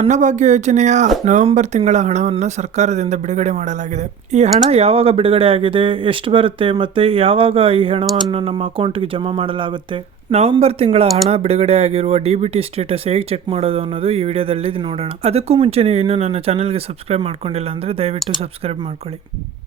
ಅನ್ನಭಾಗ್ಯ ಯೋಜನೆಯ ನವೆಂಬರ್ ತಿಂಗಳ ಹಣವನ್ನು ಸರ್ಕಾರದಿಂದ ಬಿಡುಗಡೆ ಮಾಡಲಾಗಿದೆ. ಈ ಹಣ ಯಾವಾಗ ಬಿಡುಗಡೆ ಆಗಿದೆ ಎಷ್ಟು ಬರುತ್ತೆ ಮತ್ತು ಯಾವಾಗ ಈ ಹಣವನ್ನು ನಮ್ಮ ಅಕೌಂಟ್ಗೆ ಜಮಾ ಮಾಡಲಾಗುತ್ತೆ? ನವೆಂಬರ್ ತಿಂಗಳ ಹಣ ಬಿಡುಗಡೆ ಆಗಿರುವ ಡಿ ಬಿ ಟಿ ಸ್ಟೇಟಸ್ ಹೇಗೆ ಚೆಕ್ ಮಾಡೋದು ಅನ್ನೋದು ಈ ವಿಡಿಯೋದಲ್ಲಿ ನೋಡೋಣ. ಅದಕ್ಕೂ ಮುಂಚೆ ನೀವು ಇನ್ನೂ ನನ್ನ ಚಾನಲ್ಗೆ ಸಬ್ಸ್ಕ್ರೈಬ್ ಮಾಡ್ಕೊಂಡಿಲ್ಲ ಅಂದರೆ ದಯವಿಟ್ಟು ಸಬ್ಸ್ಕ್ರೈಬ್ ಮಾಡ್ಕೊಳ್ಳಿ.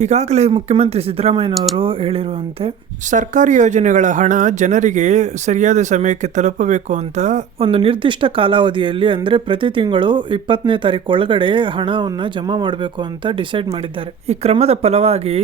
ಈಗಾಗಲೇ ಮುಖ್ಯಮಂತ್ರಿ ಸಿದ್ದರಾಮಯ್ಯನವರು ಹೇಳಿರುವಂತೆ, ಸರ್ಕಾರಿ ಯೋಜನೆಗಳ ಹಣ ಜನರಿಗೆ ಸರಿಯಾದ ಸಮಯಕ್ಕೆ ತಲುಪಬೇಕು ಅಂತ ಒಂದು ನಿರ್ದಿಷ್ಟ ಕಾಲಾವಧಿಯಲ್ಲಿ, ಅಂದರೆ ಪ್ರತಿ ತಿಂಗಳು ಇಪ್ಪತ್ತನೇ ತಾರೀಕು ಒಳಗಡೆ ಹಣವನ್ನು ಜಮಾ ಮಾಡಬೇಕು ಅಂತ ಡಿಸೈಡ್ ಮಾಡಿದ್ದಾರೆ. ಈ ಕ್ರಮದ ಫಲವಾಗಿ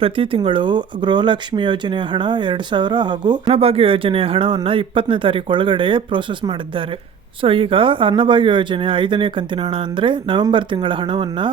ಪ್ರತಿ ತಿಂಗಳು ಗೃಹಲಕ್ಷ್ಮಿ ಯೋಜನೆಯ ಹಣ ಎರಡು ಸಾವಿರ ಹಾಗೂ ಅನ್ನಭಾಗ್ಯ ಯೋಜನೆಯ ಹಣವನ್ನು ಇಪ್ಪತ್ತನೇ ತಾರೀಕು ಒಳಗಡೆ ಪ್ರೋಸೆಸ್ ಮಾಡಿದ್ದಾರೆ. ಸೊ ಈಗ ಅನ್ನಭಾಗ್ಯ ಯೋಜನೆ ಐದನೇ ಕಂತಿನ ಹಣ ಅಂದರೆ ನವೆಂಬರ್ ತಿಂಗಳ ಹಣವನ್ನು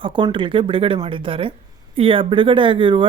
ಅಕೌಂಟ್ಗಳಿಗೆ ಬಿಡುಗಡೆ ಮಾಡಿದ್ದಾರೆ. ಈ ಬಿಡುಗಡೆ ಆಗಿರುವ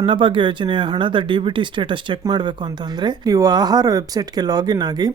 ಅನ್ನಭಾಗ್ಯ ಯೋಜನೆಯ ಹಣದ D B T status check ಮಾಡಬೇಕು ಅಂತಂದರೆ ನೀವು ಆಹಾರ ವೆಬ್ಸೈಟ್ಗೆ ಲಾಗಿನ್ ಆಗಿ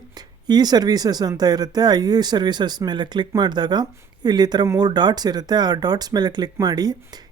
ಇ ಸರ್ವೀಸಸ್ ಅಂತ ಇರುತ್ತೆ. ಆ ಇ ಸರ್ವೀಸಸ್ ಮೇಲೆ ಕ್ಲಿಕ್ ಮಾಡಿದಾಗ ಇಲ್ಲಿ ಈ ಥರ ಮೂರು ಡಾಟ್ಸ್ ಇರುತ್ತೆ. ಆ ಡಾಟ್ಸ್ ಮೇಲೆ ಕ್ಲಿಕ್ ಮಾಡಿ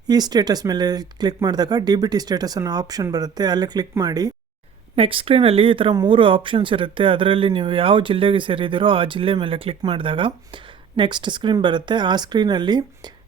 ಈ ಸ್ಟೇಟಸ್ ಮೇಲೆ ಕ್ಲಿಕ್ ಮಾಡಿದಾಗ ಡಿ ಬಿ ಟಿ ಸ್ಟೇಟಸ್ ಅನ್ನೋ ಆಪ್ಷನ್ ಬರುತ್ತೆ. ಅಲ್ಲಿ ಕ್ಲಿಕ್ ಮಾಡಿ. ನೆಕ್ಸ್ಟ್ ಸ್ಕ್ರೀನಲ್ಲಿ ಈ ಥರ ಮೂರು ಆಪ್ಷನ್ಸ್ ಇರುತ್ತೆ. ಅದರಲ್ಲಿ ನೀವು ಯಾವ ಜಿಲ್ಲೆಗೆ ಸೇರಿದಿರೋ ಆ ಜಿಲ್ಲೆ ಮೇಲೆ ಕ್ಲಿಕ್ ಮಾಡಿದಾಗ ನೆಕ್ಸ್ಟ್ ಸ್ಕ್ರೀನ್ ಬರುತ್ತೆ. ಆ ಸ್ಕ್ರೀನಲ್ಲಿ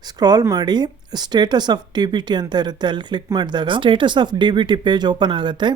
ಸ್ಕ್ರಾಲ್ ಮಾಡಿ status of D B T ಅಂತ ಇರುತ್ತೆ. ಅಲ್ಲಿ ಕ್ಲಿಕ್ ಮಾಡಿದಾಗ status of D B T page open ಆಗುತ್ತೆ.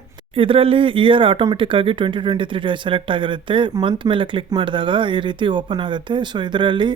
ಇದರಲ್ಲಿ ಇಯರ್ ಆಟೋಮೆಟಿಕ್ ಆಗಿ ಟ್ವೆಂಟಿ ಟ್ವೆಂಟಿ ತ್ರೀ ಸೆಲೆಕ್ಟ್ ಆಗಿರುತ್ತೆ. ಮಂತ್ ಮೇಲೆ ಕ್ಲಿಕ್ ಮಾಡಿದಾಗ ಈ ರೀತಿ ಓಪನ್ ಆಗುತ್ತೆ. ಸೊ ಇದರಲ್ಲಿ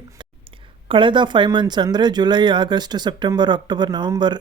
ಕಳೆದ ಫೈವ್ ಮಂತ್ಸ್ ಅಂದರೆ July August September October November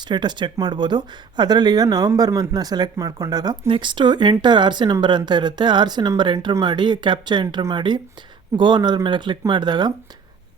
status check ಮಾಡ್ಬೋದು. ಅದರಲ್ಲಿ ಈಗ ನವಂಬರ್ ಮಂತ್ನ ಸೆಲೆಕ್ಟ್ ಮಾಡ್ಕೊಂಡಾಗ next enter R C number ಅಂತ ಇರುತ್ತೆ. ಆರ್ ಸಿ ನಂಬರ್ ಎಂಟ್ರ್ ಮಾಡಿ ಕ್ಯಾಪ್ಚಾ ಎಂಟ್ರ್ ಮಾಡಿ ಗೋ ಅನ್ನೋದ್ರ ಮೇಲೆ ಕ್ಲಿಕ್ ಮಾಡಿದಾಗ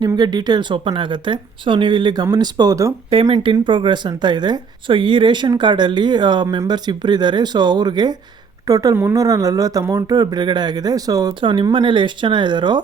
ನಿಮಗೆ ಡೀಟೇಲ್ಸ್ ಓಪನ್ ಆಗುತ್ತೆ. ಸೊ ನೀವು ಇಲ್ಲಿ ಗಮನಿಸಬಹುದು ಪೇಮೆಂಟ್ ಇನ್ ಪ್ರೋಗ್ರೆಸ್ ಅಂತ ಇದೆ. ಸೊ ಈ ರೇಷನ್ ಕಾರ್ಡಲ್ಲಿ ಮೆಂಬರ್ಸ್ ಇಬ್ಬರು ಇದ್ದಾರೆ ಸೊ ಅವ್ರಿಗೆ ಟೋಟಲ್ ಮುನ್ನೂರ ನಲ್ವತ್ತು ಅಮೌಂಟು ಬಿಡುಗಡೆ ಆಗಿದೆ. ಸೊ ಸೊ ನಿಮ್ಮ ಮನೇಲಿ ಎಷ್ಟು ಜನ ಇದ್ದಾರೋ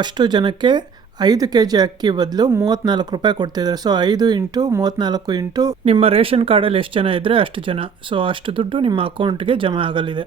ಅಷ್ಟು ಜನಕ್ಕೆ ಐದು ಕೆ ಜಿ ಅಕ್ಕಿ ಬದಲು ಮೂವತ್ತ್ನಾಲ್ಕು ರೂಪಾಯಿ ಕೊಡ್ತಿದ್ದಾರೆ. ಸೊ ಐದು ಇಂಟು ಮೂವತ್ತ್ನಾಲ್ಕು ಇಂಟು ನಿಮ್ಮ ರೇಷನ್ ಕಾರ್ಡಲ್ಲಿ ಎಷ್ಟು ಜನ ಇದ್ದರೆ ಅಷ್ಟು ಜನ. ಸೊ ಅಷ್ಟು ದುಡ್ಡು ನಿಮ್ಮ ಅಕೌಂಟ್ಗೆ ಜಮಾ ಆಗಲಿದೆ.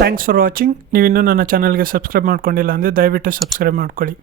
ಥ್ಯಾಂಕ್ಸ್ ಫಾರ್ ವಾಚಿಂಗ್ ನೀವು ಇನ್ನೂ ನನ್ನ ಚಾನಲ್ಗೆ ಸಬ್ಸ್ಕ್ರೈಬ್ ಮಾಡ್ಕೊಂಡಿಲ್ಲ ಅಂದರೆ ದಯವಿಟ್ಟು ಸಬ್ಸ್ಕ್ರೈಬ್ ಮಾಡ್ಕೊಳ್ಳಿ.